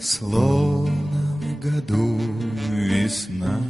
Словно в году весна.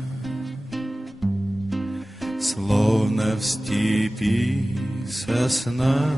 Словно в степи сосна.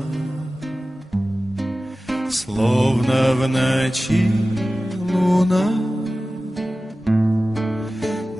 Словно в ночи луна.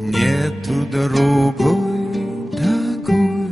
Нету другой такой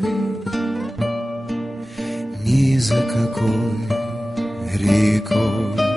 Ни за какой рекой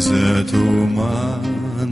За туманами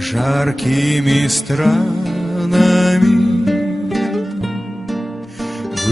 Жаркими странами В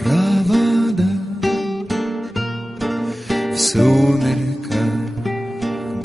провода. В сумерках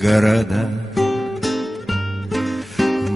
города.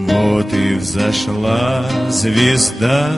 Вот и взошла звезда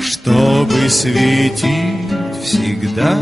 Чтобы светить всегда.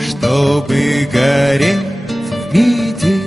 Чтобы гореть в метель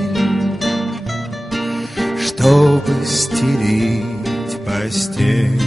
Чтобы стелить постель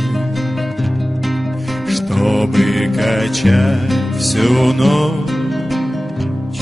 Чтобы качать всю ночь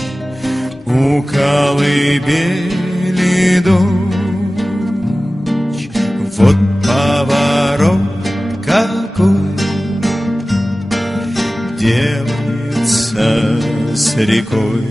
У колыбели дочь Делается с рекой.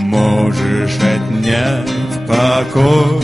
Можешь отнять покой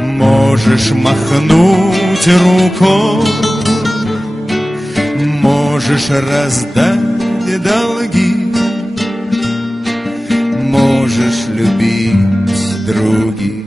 Можешь махнуть рукой Можешь раздать долги Можешь любить других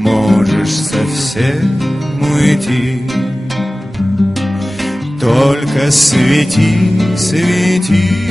Можешь совсем уйти Только свети,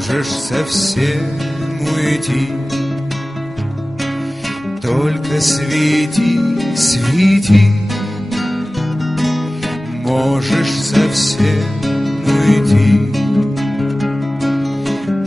можешь совсем уйти. Только свети, свети, можешь совсем уйти.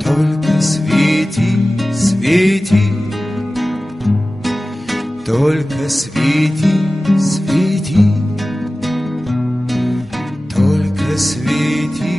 Только свети, свети, только свети, свети, только свети.